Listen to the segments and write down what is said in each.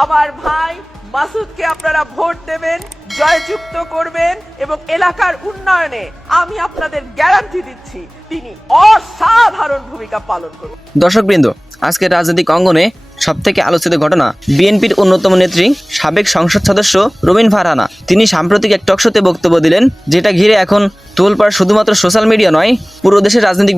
আমার ভাই মাসুদকে আপনারা ভোট দেবেন, জয়যুক্ত করবেন এবং এলাকার উন্নয়নে আমি আপনাদের গ্যারান্টি দিচ্ছি, তিনি অসাধারণ ভূমিকা পালন করবেন দর্শকবৃন্দ, আজকের রাজনৈতিক অঙ্গনে সবথেকে আলোচিত ঘটনা, বিএনপির অন্যতম নেত্রী, সাবেক সংসদ সদস্য রুমিন ফারহানা। তিনি সাম্প্রতিক এক টকশোতে বক্তব্য দিলেন, যেটা ঘিরে এখন তোলপাড় শুধুমাত্র সোশ্যাল মিডিয়া নয়, পুরো দেশের রাজনৈতিক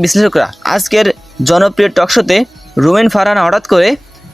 বিশ্লেষকরা আজকের জনপ্রিয় টকশোতে রুমিন ফারহানা হঠাৎ করে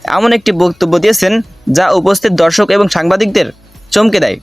এমন একটি বক্তব্য দিয়েছেন যা উপস্থিত দর্শক এবং সাংবাদিকদের চমকে দেয়।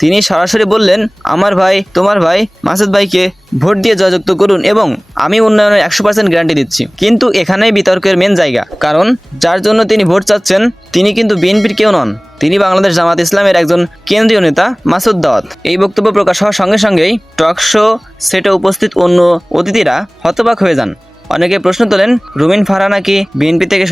তিনি সরাসরি বললেন, আমার ভাই, তোমার ভাই মাসুদ ভাইকে ভোট দিয়ে জয়যুক্ত করুন এবং আমি উন্নয়নের একশো পার্সেন্ট গ্যারান্টি দিচ্ছি। কিন্তু এখানেই বিতর্কের মেন জায়গা। কারণ যার জন্য তিনি ভোট চাচ্ছেন, তিনি কিন্তু বিএনপির কেউ নন। তিনি বাংলাদেশ জামাত ইসলামের একজন কেন্দ্রীয় নেতা মাসুদ দাওয়াত। এই বক্তব্য প্রকাশ হওয়ার সঙ্গে সঙ্গেই টক শো সেটে উপস্থিত অন্য অতিথিরা হতবাক হয়ে যান। অনেকে প্রশ্ন তোলেন, রুমিন ফারহানা কি বিএনপি থেকে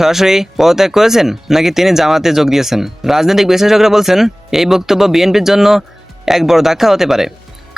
সরাসরি পদত্যাগ করেছেন, নাকি তিনি জামাতে যোগ দিয়েছেন? রাজনৈতিক বিশেষজ্ঞরা বলছেন, এই বক্তব্য বিএনপির জন্য এক বড় ধাক্কা হতে পারে।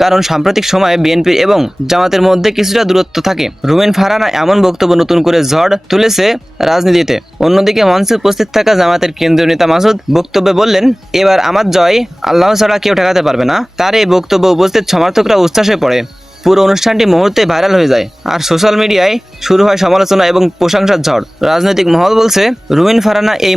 কারণ সাম্প্রতিক সময়ে বিএনপি এবং জামাতের মধ্যে কিছুটা দূরত্ব থাকে। রুমিন ফারানা এমন বক্তব্য নতুন করে ঝড় তুলেছে রাজনীতিতে। অন্যদিকে মঞ্চে উপস্থিত থাকা জামাতের কেন্দ্রীয় নেতা মাসুদ বক্তব্যে বললেন, এবার আমার জয় আল্লাহ ছাড়া কেউ ঠেকাতে পারবে না। তার এই বক্তব্য উপস্থিত সমর্থকরা উচ্ছ্বাসে পড়ে। পুরো অনুষ্ঠানটি মুহূর্তে ভাইরাল হয়ে যায়। আর সোশ্যাল মিডিয়ায় শুরু হয় সমালোচনা এবং প্রশংসার ঝড়। রাজনৈতিক মহল বলছে, রুমিন ফারানা এই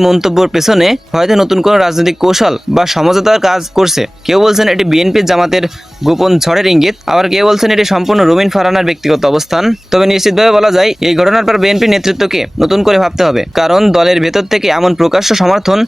মন্তব্যের পেছনে হয়তো নতুন কোনো রাজনৈতিক কৌশল বা সমঝোতার কাজ করছে। কেউ বলছেন এটি বিএনপির জামাতের গোপন ঝড়ের ইঙ্গিত, আবার কেউ বলছেন এটি সম্পূর্ণ রুমিন ফারানার ব্যক্তিগত অবস্থান। তবে নিশ্চিতভাবে বলা যায়, এই ঘটনার পর বিএনপি নেতৃত্বকে নতুন করে ভাবতে হবে, কারণ দলের ভেতর থেকে এমন প্রকাশ্য সমর্থন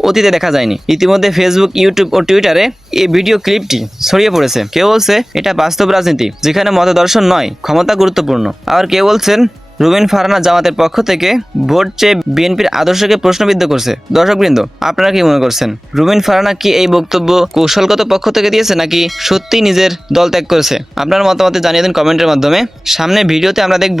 অতীতে দেখা যায়নি। ইতিমধ্যে ফেসবুক ইউটিউব ও টুইটারে এই ভিডিও ক্লিপটি ছড়িয়ে পড়েছে। কেউ বলছে, এটা বাস্তব রাজনীতি, যেখানে মতদর্শন নয়, ক্ষমতা গুরুত্বপূর্ণ। আর কেউ বলছেন রুবিন ফারানা জামাতের পক্ষ থেকে ভোট চেয়ে বিএনপির আদর্শকে প্রশ্নবিদ্ধ করছে। দর্শকবৃন্দ, আপনারা কি মনে করছেন? রুবিন ফারানা কি এই বক্তব্য কৌশলগত পক্ষ থেকে দিয়েছে নাকি সত্যি নিজের দল ত্যাগ করেছে? আপনার মতামতে জানিয়ে দিন কমেন্টের মাধ্যমে। সামনে ভিডিওতে আমরা দেখব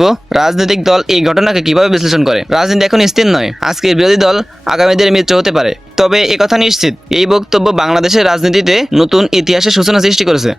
রাজনৈতিক দল এই ঘটনাকে কীভাবে বিশ্লেষণ করে। রাজনীতি এখন স্থির নয়, আজকের বিরোধী দল আগামীদের মিত্র হতে পারে। তবে একথা নিশ্চিত, এই বক্তব্য বাংলাদেশের রাজনীতিতে নতুন ইতিহাসের সূচনা সৃষ্টি করেছে।